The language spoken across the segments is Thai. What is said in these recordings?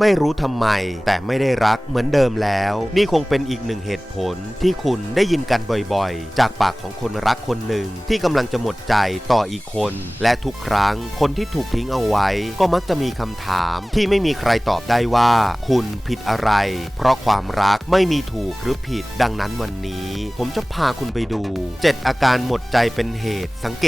ไม่รู้ทำไม แต่ไม่ได้รักเหมือนเดิมแล้ว นี่คงเป็นอีกหนึ่งเหตุผลที่คุณได้ยินกันบ่อยๆ จากปากของคนรักคนหนึ่งที่กำลังจะหมดใจต่ออีกคน และทุกครั้งคนที่ถูกทิ้งเอาไว้ ก็มักจะมีคำถามที่ไม่มีใครตอบได้ว่า คุณผิดอะไร เพราะความรักไม่มีถูกหรือผิดดังนั้นวันนี้ ผมจะพาคุณไปดู 7 อาการหมดใจเป็นเหตุสังเก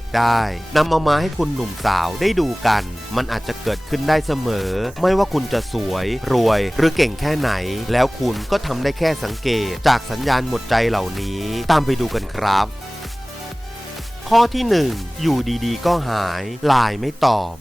ตได้นำเอามาให้คุณหนุ่มสาวได้ดูกัน มันอาจจะเกิดขึ้นได้เสมอ ไม่ว่าคุณจะสูวย รวย หรือเก่งแค่ไหน แล้วคุณก็ทำได้แค่สังเกต จากสัญญาณหมดใจเหล่านี้ ตามไปดูกันครับข้อที่ 1 อยู่ดีๆ ก็หาย ลายไม่ตอบ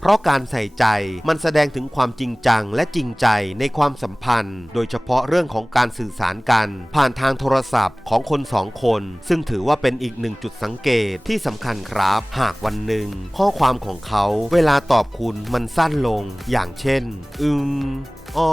เพราะการใส่ใจมันแสดงถึงความจริงจังและจริงใจในความสัมพันธ์ โดยเฉพาะเรื่องของการสื่อสารกัน ผ่านทางโทรศัพท์ของคนสองคน ซึ่งถือว่าเป็นอีกหนึ่งจุดสังเกตที่สำคัญครับ หากวันหนึ่ง ข้อความของเขาเวลาตอบคุณมันสั้นลง อย่างเช่น อืมอ้อ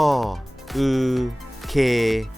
อือ เค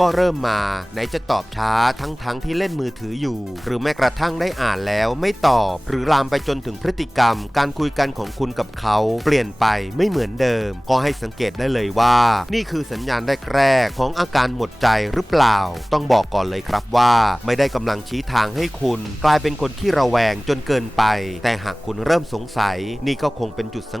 ก็เริ่มมาไหนจะตอบช้าทั้งๆทที่เล่นมือถืออยู่ หรือแม้กระทั่งได้อ่านแล้วไม่ตอบ หรือลามไปจนถึงพฤติกรรม การคุยกันของคุณกับเขา เปลี่ยนไปไม่เหมือนเดิม ก็ให้สังเกตได้เลยว่า นี่คือสัญญาณแรกๆของอาการหมดใจหรือเปล่า ต้องบอกก่อนเลยครับว่า ไม่ได้กำลังชี้ทางให้คุณ กลายเป็นคนที่ระแวงจนเกินไป แต่หากคุณเริ่มสงสัย นี่ก็คงเป็นจุดสั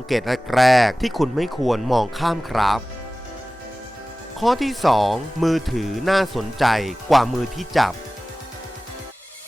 งเกตแรกๆที่คุณไม่ควรมองข้ามครับ ข้อที่ 2 มือถือน่าสนใจกว่ามือที่จับ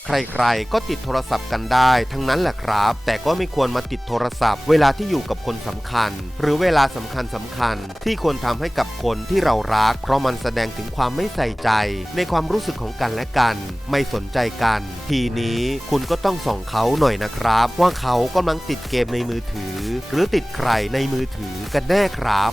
ใครๆ ก็ติดโทรศัพท์กันได้ทั้งนั้นแหละครับ แต่ก็ไม่ควรมาติดโทรศัพท์ เวลาที่อยู่กับคนสำคัญ หรือเวลาสำคัญสำคัญ ที่ควรทำให้กับคนที่เรารัก เพราะมันแสดงถึงความไม่ใส่ใจ ในความรู้สึกของกันและกัน ไม่สนใจกัน ทีนี้คุณก็ต้องส่องเขาหน่อยนะครับ ว่าเขากำลังติดเกมในมือถือ หรือติดใครในมือถือกันแน่ครับ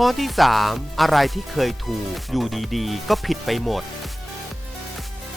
ข้อที่ 3 อะไรที่เคยถูกอยู่ดีๆ ก็ผิดไปหมด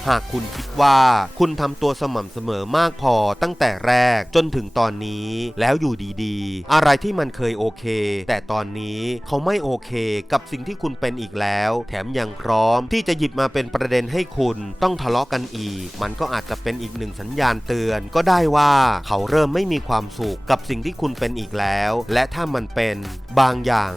หากคุณคิดว่าคุณทำตัวสม่ำเสมอมากพอตั้งแต่แรกจนถึงตอนนี้แล้วอยู่ดีๆ อะไรที่มันเคยโอเค แต่ตอนนี้เขาไม่โอเคกับสิ่งที่คุณเป็นอีกแล้ว แถมยังพร้อมที่จะหยิบมาเป็นประเด็นให้คุณต้องทะเลาะกันอีก มันก็อาจจะเป็นอีกหนึ่งสัญญาณเตือน ก็ได้ว่าเขาเริ่มไม่มีความสุขกับสิ่งที่คุณเป็นอีกแล้ว และถ้ามันเป็นบางอย่าง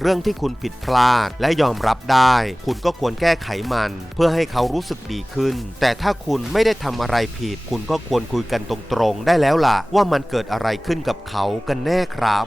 เรื่องที่คุณผิดพลาดและยอมรับได้ คุณก็ควรแก้ไขมัน เพื่อให้เขารู้สึกดีขึ้นแต่ถ้าคุณไม่ได้ทำอะไรผิด คุณก็ควรคุยกันตรงๆ ได้แล้วล่ะ ว่ามันเกิดอะไรขึ้นกับเขากันแน่ครับ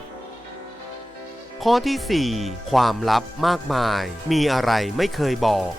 ข้อที่ 4 ความลับมากมาย มีอะไรไม่เคยบอก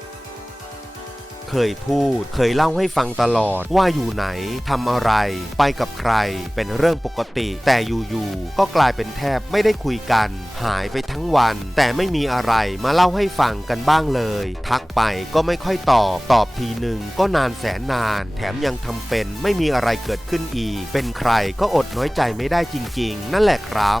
เคยพูด เคยเล่าให้ฟังตลอดว่าอยู่ไหนทำอะไร ไปกับใครเป็นเรื่องปกติ แต่อยู่ๆก็กลายเป็นแทบไม่ได้คุยกัน หายไปทั้งวัน แต่ไม่มีอะไรมาเล่าให้ฟังกันบ้างเลย ทักไปก็ไม่ค่อยตอบ ตอบทีหนึ่งก็นานแสนนาน แถมยังทำเป็นไม่มีอะไรเกิดขึ้นอีก เป็นใครก็อดน้อยใจไม่ได้จริง ๆ นั่นแหละครับ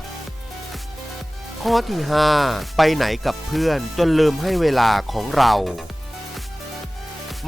ข้อที่ 5 ไปไหนกับเพื่อนจนลืมให้เวลาของเรา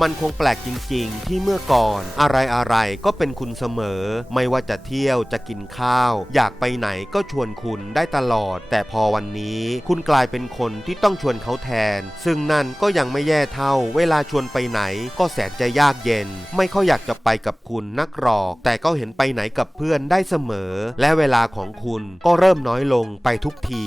มันคงแปลกจริง ๆ ที่เมื่อก่อนอะไรอะไรๆก็เป็นคุณเสมอ ไม่ว่าจะเที่ยวจะกินข้าว อยากไปไหนก็ชวนคุณได้ตลอด แต่พอวันนี้คุณกลายเป็นคนที่ต้องชวนเขาแทน ซึ่งนั่นก็ยังไม่แย่เท่า เวลาชวนไปไหน ก็แสนจะยากเย็น ไม่ค่อยอยากจะไปกับคุณนักหรอก แต่ก็เห็นไปไหนกับเพื่อนได้เสมอ และเวลาของคุณก็เริ่มน้อยลงไปทุกที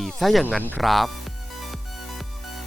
ซะอย่างนั้นครับ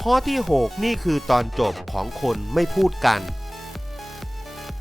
ข้อที่ 6 นี่คือตอนจบของคนไม่พูดกัน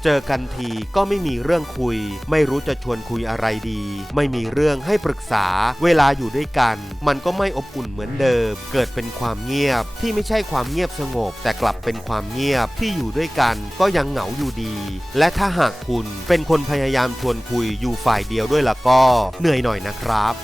เจอกันทีก็ไม่มีเรื่องคุย ไม่รู้จะชวนคุยอะไรดี ไม่มีเรื่องให้ปรึกษา เวลาอยู่ด้วยกัน มันก็ไม่อบอุ่นเหมือนเดิม เกิดเป็นความเงียบที่ไม่ใช่ความเงียบสงบ แต่กลับเป็นความเงียบที่อยู่ด้วยกันก็ยังเหงาอยู่ดี และถ้าหากคุณเป็นคนพยายามชวนคุยอยู่ฝ่ายเดียวด้วยละก็ เหนื่อยหน่อยนะครับ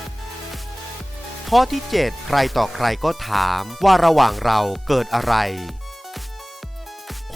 ข้อที่ 7 ใครต่อใครก็ถามว่าระหว่างเราเกิดอะไร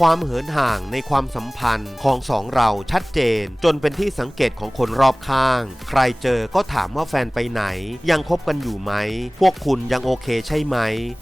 คความเหินห่างในความสัมพันธ์ของสองเราชัดเจน จนเป็นที่สังเกตของคนรอบข้าง ใครเจอก็ถามว่าแฟนไปไหน ยังคบกันอยู่ไหม พวกคุณยังโอเคใช่ไหม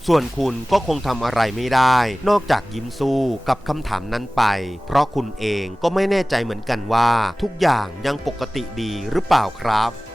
ส่วนคุณก็คงทำอะไรไม่ได้ นอกจากยิ้มสู้กับคำถามนั้นไป เพราะคุณเองก็ไม่แน่ใจเหมือนกันว่า ทุกอย่างยังปกติดีหรือเปล่าครับ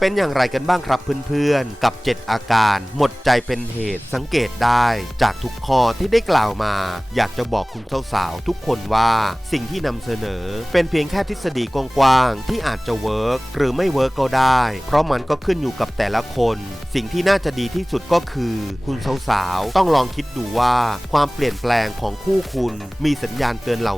เป็นอย่างไรกันบ้างครับเพื่อนๆ กับ 7 อาการ หมดใจเป็นเหตุสังเกตได้ จากทุกข้อที่ได้กล่าวมา อยากจะบอกคุณสาวๆทุกคนว่า สิ่งที่นำเสนอ เป็นเพียงแค่ทฤษฎีกว้างๆที่อาจจะเวิร์กหรือไม่เวิร์กก็ได้ เพราะมันก็ขึ้นอยู่กับแต่ละคน สิ่งที่น่าจะดีที่สุดก็คือ คุณสาวๆต้องลองคิดดูว่า ความเปลี่ยนแปลงของคู่คุณ มีสัญญาณเตือนเหล่า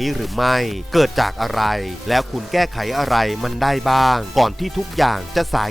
นี้หรือไม่ เกิดจากอะไร แล้วคุณแก้ไขอะไรมันได้บ้าง ก่อนที่ทุกอย่างจะสาย